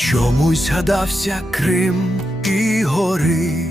Чомусь згадався Крим і гори.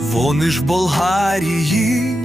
Вони ж в Болгарії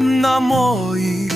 на мої.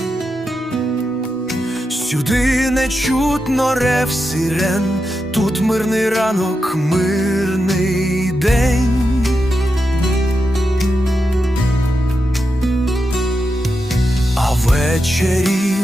Сюди не чутно рев сирен, тут мирний ранок, мирний день. А ввечері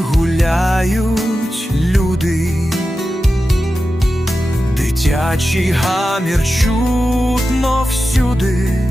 дитячий гамір чутно всюди.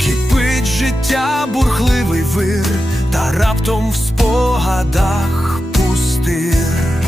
Кипить життя бурхливий вир, та раптом в спогадах пустир.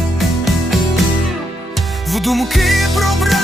В думки пробралась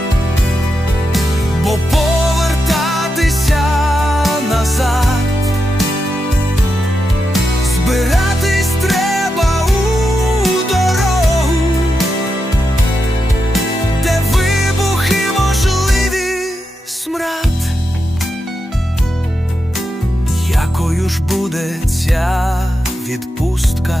Якою ж буде ця відпустка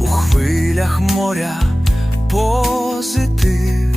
у хвилях моря позитив,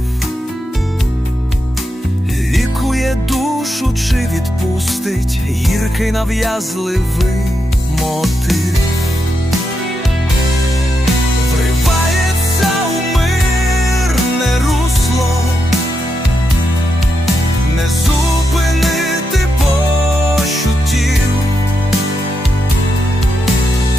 лікує душу чи відпустить гіркий нав'язливий мотив.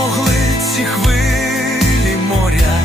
Могли ці хвилі моря.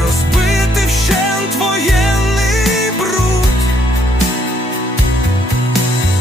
Розбити вщент воєнний бруд,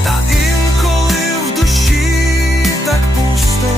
та інколи в душі так пусто,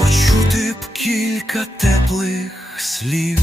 почути б кілька теплих слів.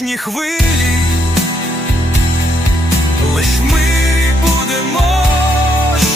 Відчайдушні хвилі, лиш ми будемо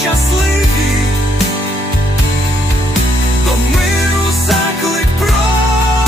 щасливі,